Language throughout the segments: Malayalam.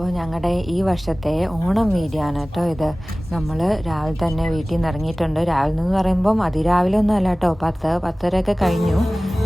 അപ്പോൾ ഞങ്ങളുടെ ഈ വർഷത്തെ ഓണം വീഡിയോ ആണ് കേട്ടോ ഇത്. നമ്മൾ രാവിലെ തന്നെ വീട്ടിൽ നിന്ന് ഇറങ്ങിയിട്ടുണ്ട്. രാവിലെ എന്ന് പറയുമ്പം അതിരാവിലെ ഒന്നും അല്ല കേട്ടോ. പത്ത് പത്തരയൊക്കെ കഴിഞ്ഞു.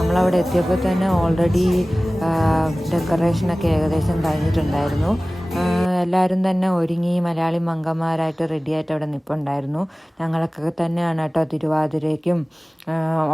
നമ്മളവിടെ എത്തിയപ്പോൾ തന്നെ ഓൾറെഡി ഡെക്കറേഷനൊക്കെ ഏകദേശം കഴിഞ്ഞിട്ടുണ്ടായിരുന്നു. എല്ലാവരും തന്നെ ഒരുങ്ങി മലയാളി മങ്കന്മാരായിട്ട് റെഡിയായിട്ട് അവിടെ നിൽപ്പുണ്ടായിരുന്നു ഞങ്ങളൊക്കെ തന്നെയാണ് കേട്ടോ തിരുവാതിരയ്ക്കും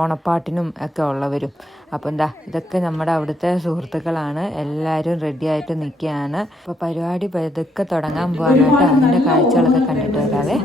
ഓണപ്പാട്ടിനും ഒക്കെ ഉള്ളവരും. അപ്പം എന്താ ഇതൊക്കെ നമ്മുടെ അവിടുത്തെ സുഹൃത്തുക്കളാണ്. എല്ലാവരും റെഡിയായിട്ട് നിൽക്കുകയാണ്. അപ്പോൾ പരിപാടി പതുക്കെ തുടങ്ങാൻ പോകാനായിട്ട് അതിന്റെ കാഴ്ചകളൊക്കെ കണ്ടിട്ട് വരാവേ.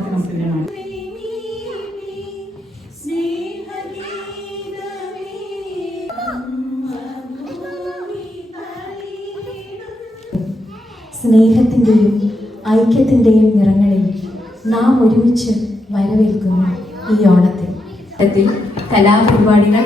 സ്നേഹത്തിന്റെയും ഐക്യത്തിന്റെയും നിറങ്ങളിൽ നാം ഒരുമിച്ച് വരവേൽക്കുന്നു ഈ ഓണത്തിൽ ത്തിൽ കലാപരിപാടികൾ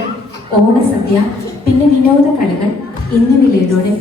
ഓണസദ്യ പിന്നെ വിനോദ കളികൾ എന്നിവയിലൂടെ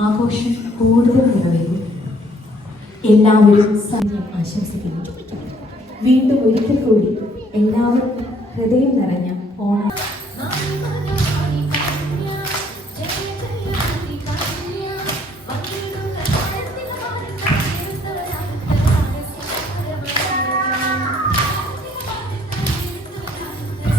ആഘോഷം കൂടുതൽ നിറവേറും എല്ലാവരും സമയം ആശംസിക്കുന്നു. വീണ്ടും ഒരിക്കൽ കൂടി എല്ലാവർക്കും ഹൃദയം നിറഞ്ഞ ഓണം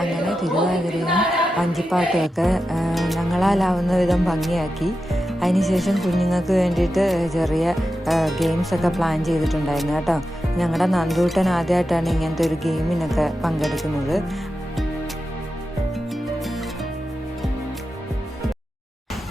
അങ്ങനെ തിരുവാതിരയും വഞ്ചിപ്പാട്ടുമൊക്കെ ഞങ്ങളാലാവുന്ന വിധം ഭംഗിയാക്കി. അതിനുശേഷം കുഞ്ഞുങ്ങൾക്ക് വേണ്ടിയിട്ട് ചെറിയ ഗെയിംസൊക്കെ പ്ലാൻ ചെയ്തിട്ടുണ്ടായിരുന്നു കേട്ടോ. ഞങ്ങളുടെ നന്ദൂട്ടൻ ആദ്യമായിട്ടാണ് ഇങ്ങനത്തെ ഒരു ഗെയിമിനൊക്കെ പങ്കെടുക്കുന്നത്.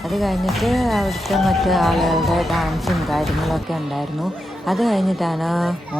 അത് കഴിഞ്ഞിട്ട് അവിടുത്തെ മറ്റ് ആളുകളുടെ ഡാൻസും കാര്യങ്ങളൊക്കെ ഉണ്ടായിരുന്നു. അത് കഴിഞ്ഞിട്ടാണ്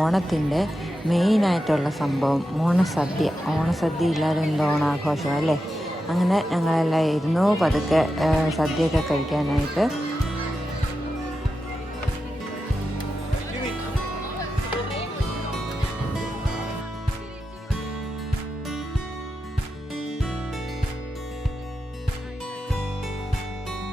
ഓണത്തിന്റെ മെയിനായിട്ടുള്ള സംഭവം ഓണസദ്യ. ഓണസദ്യ ഇല്ലാതെ എന്തോ ഓണാഘോഷം അല്ലേ? അങ്ങനെ ഞങ്ങളെല്ലാം ഇരുന്നു പതുക്കെ സദ്യയൊക്കെ കഴിക്കാനായിട്ട്.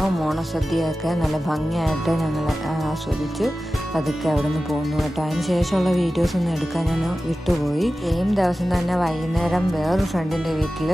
ഓണവും ഓണസദ്യയൊക്കെ നല്ല ഭംഗിയായിട്ട് ഞങ്ങൾ ആസ്വദിച്ചു. പതുക്കെ അവിടെ നിന്ന് പോന്നു കേട്ടോ. അതിന് ശേഷമുള്ള വീഡിയോസ് ഒന്നും എടുക്കാൻ ഞാൻ വിട്ടുപോയി. സെയിം ദിവസം തന്നെ വൈകുന്നേരം വേറൊരു ഫ്രണ്ടിന്റെ വീട്ടിൽ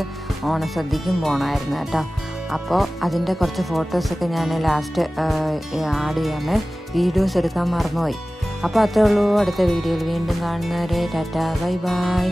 ഓണസദ്യക്കും പോകണമായിരുന്നു കേട്ടോ. അപ്പോൾ അതിന്റെ കുറച്ച് ഫോട്ടോസൊക്കെ ഞാൻ ലാസ്റ്റ് ആഡ് ചെയ്യാമേ. വീഡിയോസ് എടുക്കാൻ മറന്നുപോയി. അപ്പോൾ അത്രേ ഉള്ളൂ അടുത്ത വീഡിയോയിൽ വീണ്ടും കാണുന്നവരെ. Tata bye bye.